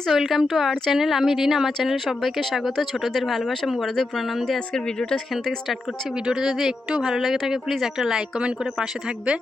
Guys welcome to our channel আমি রিনা, আমার চ্যানেলে সবাইকে স্বাগত। ছোটদের ভালোবাসা, বড়দের প্রণাম দিয়ে আজকের ভিডিওটা এখান থেকে স্টার্ট করছি। ভিডিওটা যদি একটু ভালো লাগে থাকে প্লিজ একটা লাইক কমেন্ট করে পাশে থাকবে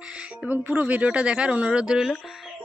এবং পুরো ভিডিওটা দেখার অনুরোধ রইল।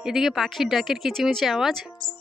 এদিকে পাখির ডাকের কিচিমিচি আওয়াজ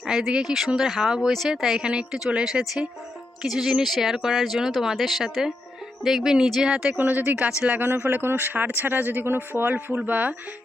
আর এদিকে কি সুন্দর হাওয়া বইছে, তাই এখানে একটু চলে এসেছি। কিছু জিনিস শেয়ার করার জন্য তোমাদের সাথে। দেখবে নিজে হাতে কোনো যদি গাছ লাগানোর ফলে কোনো সার ছাড়া যদি কোনো ফল, ফুল বা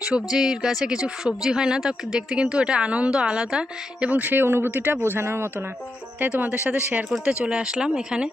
সবজির গাছে কিছু সবজি হয় না, তা দেখতে কিন্তু এটা আনন্দ আলাদা এবং সেই অনুভূতিটা বোঝানোর মতো না। তাই তোমাদের সাথে শেয়ার করতে চলে আসলাম এখানে।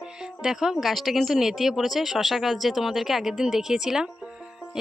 দেখো, গাছটা কিন্তু নেতিয়ে পড়েছে। শশা গাছ যে তোমাদেরকে আগের দিন দেখিয়েছিলাম,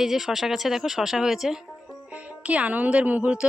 এই যে শশা গাছে দেখো শশা হয়েছে। কি আনন্দের মুহূর্ত।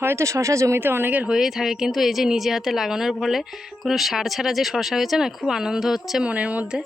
হয়তো শশা জমিতে অনেকের হয়েই থাকে, কিন্তু এই যে নিজে হাতে লাগানোর ফলে কোনো সার ছাড়া যে শশা হয়েছে না, খুব আনন্দ হচ্ছে মনের মধ্যে।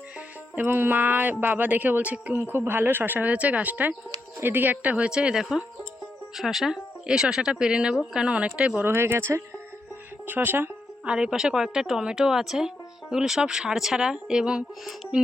এবং মা, বাবা দেখে বলছে খুব ভালো শশা হয়েছে গাছটায়। এদিকে একটা হয়েছে, এই দেখো শশা এই শশাটা পেরে নেব, কেন অনেকটাই বড় হয়ে গেছে শশা আর এই পাশে কয়েকটা টমেটো আছে, এগুলো সব সার ছাড়া এবং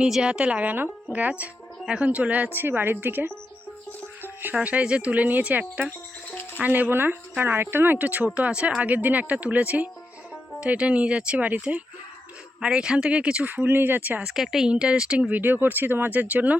নিজে হাতে লাগানো গাছ। এখন চলে যাচ্ছি বাড়ির দিকে। শশা এই যে তুলে নিয়েছি একটা, আর নেব না। কারণ আরেকটা না একটু ছোট আছে, আগের দিন একটা তুলেছি, তো এটা নিয়ে যাচ্ছি বাড়িতে। আর এখান থেকে কিছু ফুল নিয়ে যাচ্ছে। আজকে একটা ইন্টারেস্টিং ভিডিও করছি তোমাদের জন্য।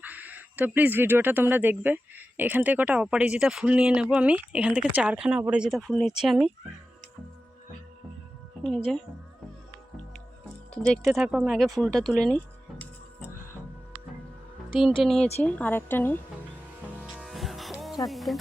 তো প্লিজ ভিডিওটা তোমরা দেখবে। এখান থেকে কটা অপরাজিতা ফুল নিয়ে নেব আমি। এখান থেকে চারখানা অপরাজিতা ফুল নিচ্ছি আমি। এই যে। তো দেখতে থাকো, আমি আগে ফুলটা তুলে নিই। তিনটে নিয়েছি, আর একটা নিই। চারটে।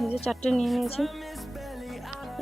এই যে চারটে নিয়ে নিয়েছি।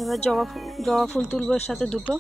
এবার জবা ফুল জবা ফুল তুলবো এর সাথে দুটো।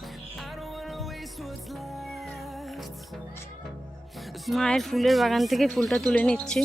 মায়ের ফুলের বাগান থেকে ফুলটা তুলে নিচ্ছি।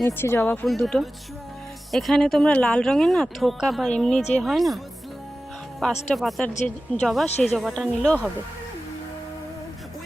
নিচ্ছি জবা ফুল দুটো। এখানে তোমরা লাল রঙের না থোকা বা এমনি যে হয় না, পাঁচটা পাতার যে জবা, সেই জবাটা নিলেও হবে।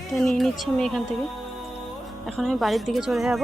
তো নিয়ে নিচ্ছি আমি এখান থেকে। এখন আমি বাড়ির দিকে চলে যাব।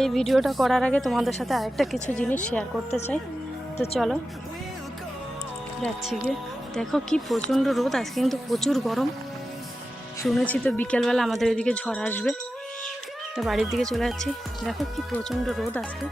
এই ভিডিওটা করার আগে তোমাদের সাথে আরেকটা কিছু জিনিস শেয়ার করতে চাই। তো চলো, যাচ্ছি গিয়ে। দেখো কি প্রচণ্ড রোদ আজকে কিন্তু প্রচুর গরম। শুনেছি তো বিকেলবেলা আমাদের এদিকে ঝড় আসবে। তো বাড়ির দিকে চলে যাচ্ছি। দেখো কি প্রচণ্ড রোদ আজকে।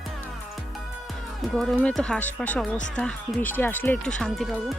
গরমে তো হাঁসফাঁস অবস্থা। বৃষ্টি আসলে একটু শান্তি পাবো।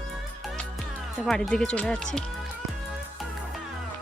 তো বাড়ির দিকে চলে যাচ্ছি।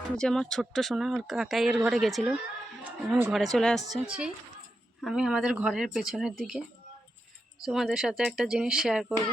ওই যে আমার ছোট্ট সোনা ওর কাকাইয়ের ঘরে গেছিল। এখন ঘরে চলে আসছে। আমি আমাদের ঘরের পেছনের দিকে। তোমাদের সাথে একটা জিনিস শেয়ার করব।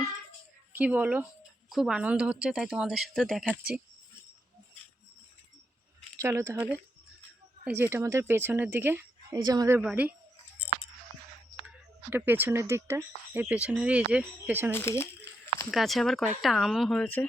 কি বলো? খুব আনন্দ হচ্ছে তাই তোমাদের সাথে দেখাচ্ছি। চলো তাহলে। এই যে এটা আমাদের পেছনের দিকে, এই যে আমাদের বাড়ি। এটা পেছনের দিকটা, এই পেছনের এই যে পেছনের দিকে। গাছে আবার কয়েকটা আমও হয়েছে।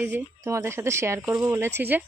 এই যে তোমাদের সাথে শেয়ার করব বলেছি যে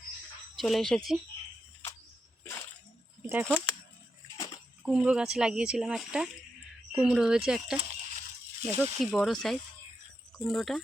চলে এসেছি। দেখো, কুমড়ো গাছ লাগিয়েছিলাম একটা, কুমড়ো হয়েছে একটা। দেখো কি বড় সাইজ কুমড়োটা।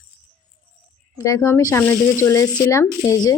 দেখো আমি সামনের দিকে চলে এসেছিলাম। এই যে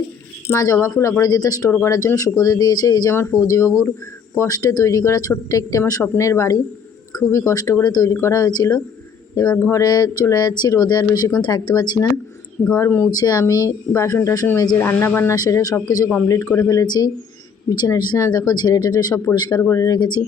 মা জবা ফুল অপরাজিতা স্টোর করার জন্য শুকোতে দিয়েছে। এই যে আমার ফৌজিবাবুর কষ্টে তৈরি করা ছোট্ট একটি আমার স্বপ্নের বাড়ি। খুবই কষ্ট করে তৈরি করা হয়েছিল। এবার ঘরে চলে যাচ্ছি, রোদে আর বেশিক্ষণ থাকতে পারছি না। ঘর মুছে আমি বাসন টাসন মেজে রান্না বান্না সেরে সব কিছু কমপ্লিট করে ফেলেছি। বিছানা টিছানা দেখো, ঝেড়ে টেড়ে সব পরিষ্কার করে রেখেছি।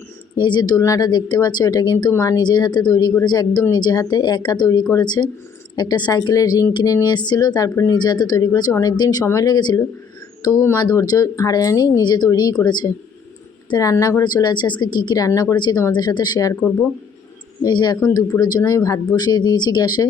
এই যে দোলনাটা দেখতে পাচ্ছ, এটা কিন্তু মা নিজের হাতে তৈরি করেছে, একদম নিজে হাতে একা তৈরি করেছে। একটা সাইকেলের রিং কিনে নিয়ে এসেছিল, তারপর নিজে হাতে তৈরি করেছে। অনেক দিন সময় লেগেছিল তবু মা ধৈর্য হারায়নি, নিজে তৈরিই করেছে। তো রান্নাঘরে চলে যাচ্ছে। আজকে কী কী রান্না করেছি তোমাদের সাথে শেয়ার করব। এই যে এখন দুপুরের জন্য আমি ভাত বসিয়ে দিয়েছি গ্যাসে,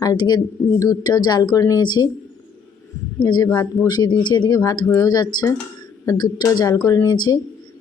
আর এদিকে দুধটাও জাল করে নিয়েছি। এই যে ভাত বসিয়ে দিয়েছি, এদিকে ভাত হয়েও যাচ্ছে, আর দুধটাও জাল করে নিয়েছি।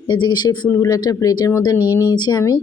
এদিকে সেই ফুলগুলো একটা প্লেটের মধ্যে নিয়ে নিয়েছি আমি।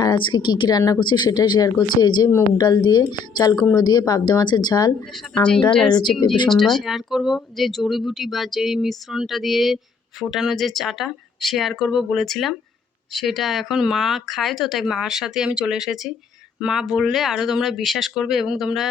আর আজকে কী কী রান্না করছি সেটাই শেয়ার করছি। এই যে মুগ ডাল দিয়ে চাল কুমড়ো দিয়ে পাবদা মাছের ঝাল আম ডাল আর হচ্ছে পেঁপে সম্বার শেয়ার করব যে জড়িবুটি বা যেই মিশ্রণটা দিয়ে ফোটানো যে চাটা শেয়ার করব বলেছিলাম সেটা এখন মা খায় তো তাই মার সাথে আমি চলে এসেছি। মা বললে আরও তোমরা বিশ্বাস করবে এবং তোমরা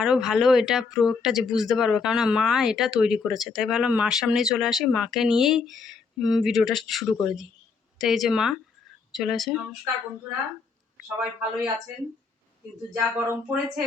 আরও ভালো এটা প্রয়োগটা যে বুঝতে পারবে কারণ মা এটা তৈরি করেছে। তাই ভাবলাম মার সামনেই চলে আসি মাকে নিয়েই ভিডিওটা শুরু করে দিই। তো এই যে মা চলে আসে নমস্কার বন্ধুরা, সবাই ভালোই আছেন, কিন্তু যা গরম পড়েছে,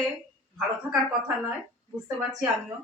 ভালো থাকার কথা নয়, বুঝতে পারছি আমিও।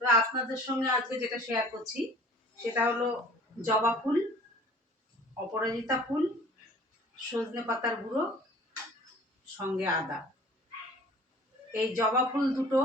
তো আপনাদের সঙ্গে আজকে যেটা শেয়ার করছি, সেটা হলো জবা ফুল, অপরাজিতা ফুল, সজনে পাতার গুঁড়ো, সঙ্গে আদা। এই জবা ফুল দুটো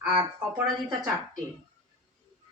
আর অপরাজিতা চারটে।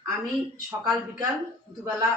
আমি সকাল বিকাল দুবেলা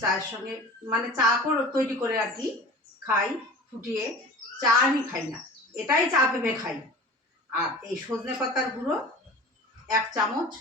চায়ের সঙ্গে মানে চা করে তৈরি করে আর কি খাই, ফুটিয়ে চা আমি খাই না। এটাই চা ভেবে খাই। আর এই সজনে পাতার গুঁড়ো, এক চামচ,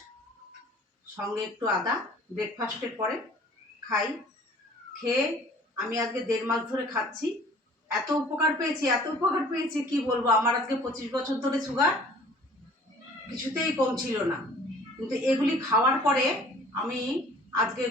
সঙ্গে একটু আদা ব্রেকফাস্টের পরে খাই। খেয়ে আমি আজকে দেড় মাস ধরে খাচ্ছি। এত উপকার পেয়েছি, এত উপকার পেয়েছি, কি বলব? আমার আজকে পঁচিশ বছর ধরে সুগার, কিছুতেই কম ছিল না। কিন্তু এগুলি খাওয়ার পরে আমি আজকে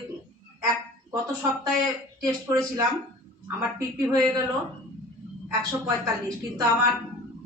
এক, গত সপ্তাহে টেস্ট করেছিলাম। আমার পিপি হয়ে গেল একশো পঁয়তাল্লিশ, কিন্তু আমার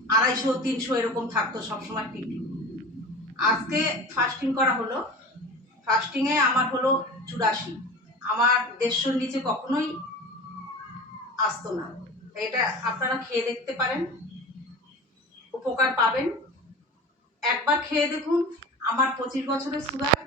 আড়াইশো, তিনশো এরকম থাকতো সবসময় পিপি। আজকে ফাস্টিং করা হলো। ফাস্টিংয়ে আমার হলো চুরাশি। আমার দেড়শোর নিচে কখনোই আসতো না। এটা আপনারা খেয়ে দেখতে পারেন। উপকার পাবেন। একবার খেয়ে দেখুন, আমার পঁচিশ বছরের সুগার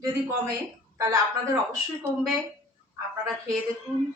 যদি কমে, তাহলে আপনাদের অবশ্যই কমবে। আপনারা খেয়ে দেখুন।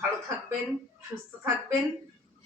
ভালো থাকবেন, সুস্থ থাকবেন,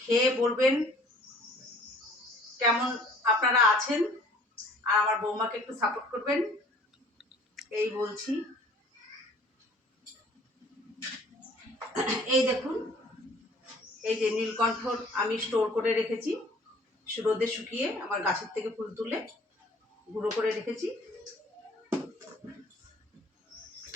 খেয়ে বলবেন কেমন আপনারা আছেন, আর আমার বৌমাকে একটু সাপোর্ট করবেন। এই বলছি। এই দেখুন, এই যে নীলকণ্ঠ আমি স্টোর করে রেখেছি রোদে শুকিয়ে আমার গাছের থেকে ফুল তুলে গুঁড়ো করে রেখেছি।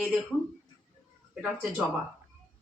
এই দেখুন, এটা হচ্ছে জবা।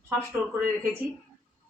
সব স্টোর করে রেখেছি।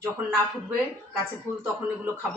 যখন না ফুটবে, গাছে ফুল, তখন এগুলো খাব।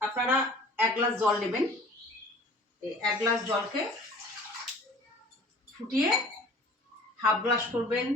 আপনারা এক গ্লাস জল নেবেন। এই এক গ্লাস জলকে ফুটিয়ে হাফ গ্লাস করবেন।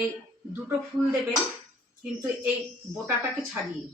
এই দুটো ফুল দেবেন, কিন্তু এই বোটাটাকে ছাড়িয়ে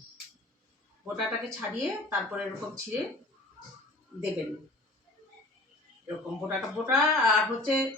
বোটাটাকে ছাড়িয়ে তারপরে এরকম ছিঁড়ে দেবেন। এরকম বোটাটা বোটা আর হচ্ছে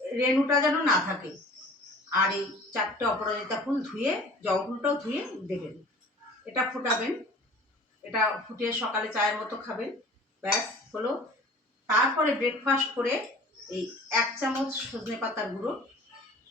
রেণুটা যেন না থাকে। আর এই চারটে অপরাজিতা ফুল ধুয়ে, জবা ফুলটাও ধুয়ে দেবেন। এটা ফোটাবেন। এটা ফুটিয়ে সকালে চায়ের মতো খাবেন। ব্যাস, হলো। তারপরে ব্রেকফাস্ট করে এই এক চামচ সজনে পাতার গুঁড়ো।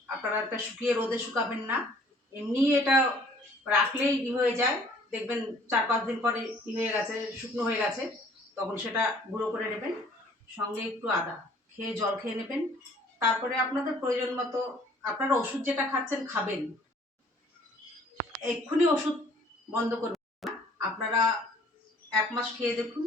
আপনারা একটা শুকিয়ে রোদে শুকাবেন না। এমনি এটা রাখলেই ই হয়ে যায়। দেখবেন চার পাঁচ দিন পরে ই হয়ে গেছে, শুকনো হয়ে গেছে। তখন সেটা গুঁড়ো করে নেবেন। সঙ্গে একটু আদা। খেয়ে জল খেয়ে নেবেন। তারপরে আপনাদের প্রয়োজন মতো আপনারা ওষুধ যেটা খাচ্ছেন খাবেন। এক্ষুনি ওষুধ বন্ধ করবেন না আপনারা এক মাস খেয়ে দেখুন।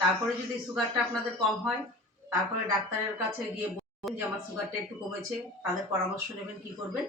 তারপরে যদি সুগারটা আপনাদের কম হয় তারপরে ডাক্তারের কাছে গিয়ে বলুন যে আমার সুগারটা একটু কমেছে তাদের পরামর্শ নেবেন কি করবেন।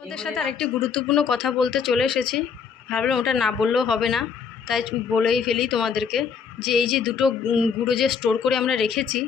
ওদের সাথে আরেকটি গুরুত্বপূর্ণ কথা বলতে চলে এসেছি। ভাবলাম ওটা না বললেও হবে না। তাই বলেই ফেলি তোমাদেরকে যে এই যে দুটো গুঁড়ো যে স্টোর করে আমরা রেখেছি,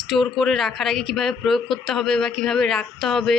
স্টোর করে রাখার আগে কীভাবে প্রয়োগ করতে হবে বা কীভাবে রাখতে হবে,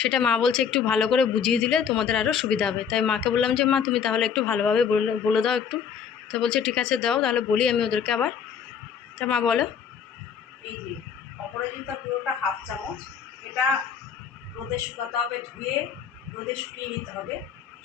সেটা মা বলছে একটু ভালো করে বুঝিয়ে দিলে তোমাদের আরও সুবিধা হবে। তাই মাকে বললাম যে, মা, তুমি তাহলে একটু ভালোভাবে বলে দাও একটু। তো বলছে, ঠিক আছে, দাও, তাহলে বলি আমি ওদেরকে আবার। তা মা বলো। অপরাজিতা পুরোটা হাফ চামচ, এটা রোদে শুকাতে হবে, ধুয়ে রোদে শুকিয়ে নিতে হবে।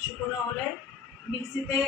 শুকনো হলে মিক্সিতে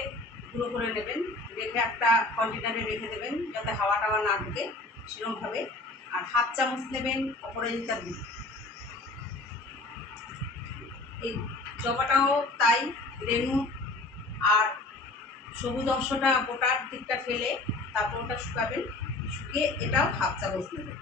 গুঁড়ো করে নেবেন, রেখে একটা কন্টেনারে রেখে দেবেন, যাতে হাওয়া টাওয়া না ঢুকে সেরকমভাবে আর হাফ চামচ নেবেন অপরাজিতার গুঁড়ো। এই জবাটাও তাই রেণু আর সবুজ অংশটা গোটার দিকটা ফেলে তারপর ওটা শুকাবেন। শুকিয়ে এটাও হাফ চামচ নেবেন।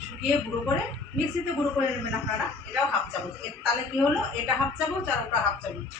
শুকিয়ে গুঁড়ো করে, মিক্সিতে গুঁড়ো করে নেবেন আপনারা। এটাও হাফ চামচ। এর তাহলে কী হলো? এটা হাফ চামচ আর ওটা হাফ চামচ।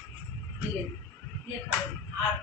দিলেন। দিয়ে খাবেন। আর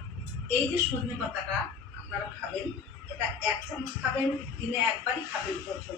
এই যে সজনে পাতাটা আপনারা খাবেন, এটা এক চামচ খাবেন, দিনে একবারই খাবেন প্রথম।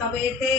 তবে এতে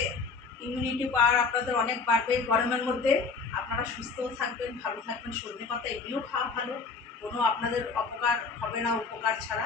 ইমিউনিটি পাওয়ার আপনাদের অনেক বাড়বে গরমের মধ্যে। আপনারা সুস্থও থাকবেন, ভালো থাকবেন। সজনে পাতা এমনিও খাওয়া ভালো, কোনো আপনাদের অপকার হবে না, উপকার ছাড়া।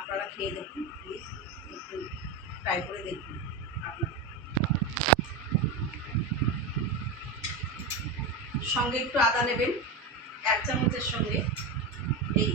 আপনারা খেয়ে দেখুন প্লিজ একটু ট্রাই করে দেখুন সঙ্গে একটু আদা নেবেন। এক চামচের সঙ্গে এই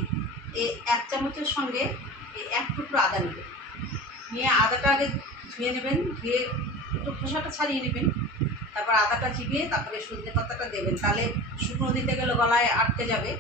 এই এক চামচের সঙ্গে এই এক টুকরো আদা নেবেন নিয়ে আদাটা আগে ধুয়ে নেবেন, ধুয়ে একটু খোসাটা ছাড়িয়ে নেবেন। তারপর আদাটা চিবিয়ে তারপরে সজনে পাতাটা দেবেন। তাহলে শুকনো দিতে গেলে গলায় আটকে যাবে।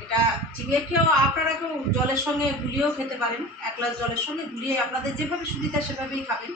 এটা চিবিয়ে খেয়েও আপনারা কেউ জলের সঙ্গে গুলিয়েও খেতে পারেন। এক গ্লাস জলের সঙ্গে গুলিয়ে আপনাদের যেভাবে সুবিধা সেভাবেই খাবেন।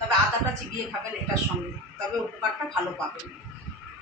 তবে আদাটা চিবিয়ে খাবেন এটার সঙ্গে। তবে উপকারটা ভালো পাবেন।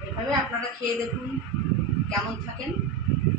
এভাবে আপনারা খেয়ে দেখুন, কেমন থাকেন।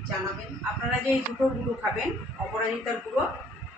জানাবেন। আপনারা যে এই দুটো গুঁড়ো খাবেন অপরাজিতার গুঁড়ো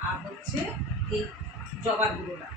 আর হচ্ছে এই জবার গুঁড়োটা।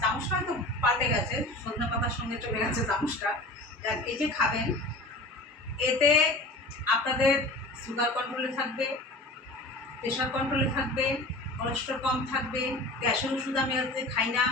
চামচটা হয়তো পাল্টে গেছে সন্ধ্যা পাতার সঙ্গে চলে গেছে চামচটা। যাক, এই যে খাবেন এতে আপনাদের সুগার কন্ট্রোলে থাকবে প্রেশার কন্ট্রোলে থাকবে কোলেস্ট্রল কম থাকবে গ্যাসের ওষুধ আমি আজকে খাই না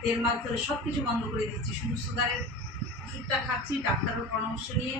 তেল মাছ ধরে সব কিছু বন্ধ করে দিচ্ছি। শুধু সুগারের ওষুধটা খাচ্ছি ডাক্তারের পরামর্শ নিয়ে।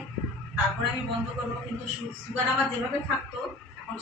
তারপরে আমি বন্ধ করব, কিন্তু সুগার আমার যেভাবে থাকতো, এখন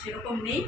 সেরকম নেই।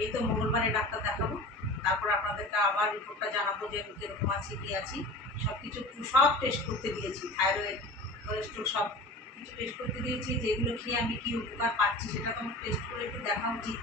এই তো মঙ্গলবারে ডাক্তার দেখাবো। তারপর আপনাদেরকে আবার রিপোর্টটা জানাব যে কীরকম আছি, কী আছি। সব কিছু সব টেস্ট করতে দিয়েছি থাইরয়েড কোলেস্ট্রল সব কিছু টেস্ট করতে দিয়েছি। যেগুলো খেয়ে আমি কী উপকার পাচ্ছি সেটা তো আমার টেস্ট করে একটু দেখা উচিত।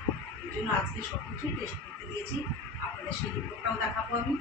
এই জন্য আজকে সব কিছুই টেস্ট করতে দিয়েছি। আপনাদের সেই রিপোর্টটাও দেখাবো আমি।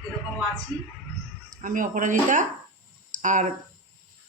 কীরকম আছি। আমি অপরাজিতা, আর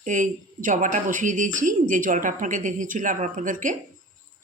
এই জবাটা বসিয়ে দিয়েছি। যে জলটা আপনাকে দেখিয়েছিলাম আপনাদেরকে,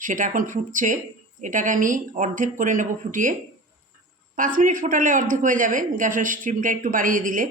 সেটা এখন ফুটছে। এটাকে আমি অর্ধেক করে নেব ফুটিয়ে। পাঁচ মিনিট ফোটালে অর্ধেক হয়ে যাবে, গ্যাসের স্টিমটা একটু বাড়িয়ে দিলে।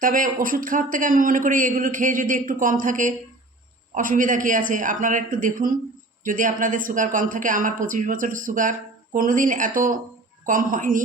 তবে ওষুধ খাওয়ার থেকে আমি মনে করি এগুলো খেয়ে যদি একটু কম থাকে, অসুবিধা কী আছে? আপনারা একটু দেখুন। যদি আপনাদের সুগার কম থাকে, আমার পঁচিশ বছর সুগার কোনো দিন এত কম হয়নি।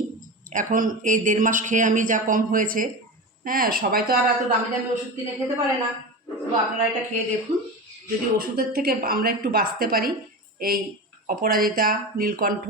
এখন এই দেড় মাস খেয়ে আমি যা কম হয়েছে হ্যাঁ সবাই তো আর এত দামি দামি ওষুধ কিনে খেতে পারে না। তো আপনারা এটা খেয়ে দেখুন। যদি ওষুধের থেকে আমরা একটু বাঁচতে পারি, এই অপরাজিতা, নীলকণ্ঠ,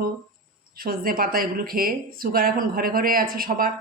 সজনে পাতা এগুলো খেয়ে সুগার এখন ঘরে ঘরে আছে সবার।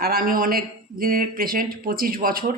আর আমি অনেক দিনের পেশেন্ট পঁচিশ বছর।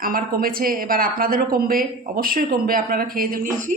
আমার কমেছে, এবার আপনাদেরও কমবে, অবশ্যই কমবে, আপনারা খেয়ে দিয়ে নিয়েছি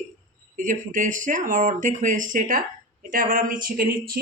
এই যে ফুটে এসছে, আমার অর্ধেক হয়ে এসছে এটা। এটা আবার আমি ছেঁকে নিচ্ছি।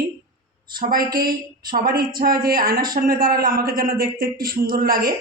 সবাইকেই, সবারই ইচ্ছা হয় যে আয়নার সামনে দাঁড়ালে আমাকে যেন দেখতে একটু সুন্দর লাগে।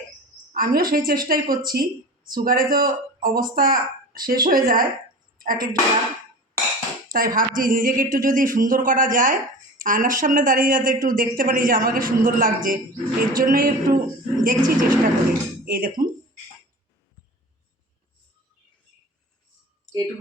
আমিও সেই চেষ্টাই করছি। সুগারে তো অবস্থা শেষ হয়ে যায়, এক একজনের তাই ভাবছি নিজেকে একটু যদি সুন্দর করা যায়, আয়নার সামনে দাঁড়িয়ে যাতে একটু দেখতে পারি যে আমাকে সুন্দর লাগছে। এর জন্যই একটু দেখছি চেষ্টা করি। এই দেখুন।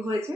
হয়েছে।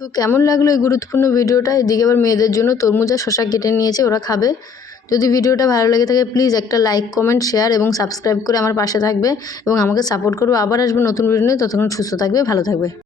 তো কেমন লাগল এই গুরুত্বপূর্ণ ভিডিওটা? এদিকে আবার মেয়েদের জন্য তরমুজ শশা কেটে নিয়েছে, ওরা খাবে। যদি ভিডিওটা ভালো লেগে থাকে প্লিজ একটা লাইক কমেন্ট শেয়ার এবং সাবস্ক্রাইব করে আমার পাশে থাকবে এবং আমাকে সাপোর্ট করবে। আবার আসবে নতুন ভিডিও নিয়ে। ততক্ষণ সুস্থ থাকবে, ভালো থাকবে।